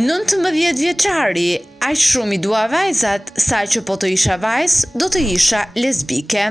Nëntëmbëdhjetë vjeçari, aq shumë i dua vajzat, sa që po të isha vajzë, do të isha lesbike.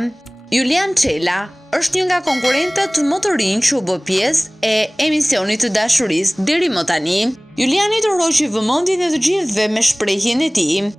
Julian Çela është një nga konkurrentët më të rinj që u bë pjesë e emisionit të dashurisë deri më tani. Juliani tërhoqi vëmendjen e të gjithëve me shprehjen e tij.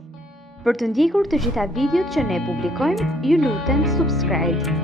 Për të ndjekur të gjitha videot që ne publikojmë, ju lutem subscribe.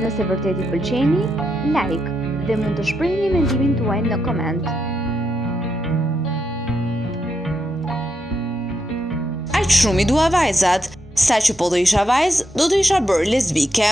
Nëse vërtet i pëlqeni, like dhe mund të shprehni mendimin tuaj në koment. Aq shumë i dua vajzat, Sa që po të isha vajzë, do të isha bërë lesbike.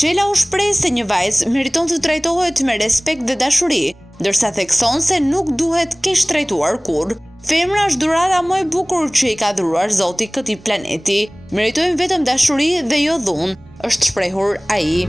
Çela u shpreh se një vajzë meriton të trajtohet me respekt dhe dashuri, ndërsa thekson se nuk duhet keqtrajtuar kurrë. Femra është dhurata më e bukur që i ka dhuruar Zoti këtij planeti. Meritojnë vetëm dashuri dhe jo dhunë, është shprehur ai.